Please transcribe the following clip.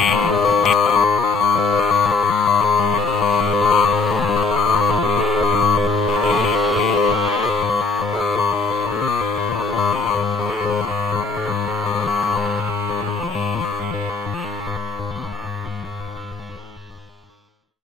Música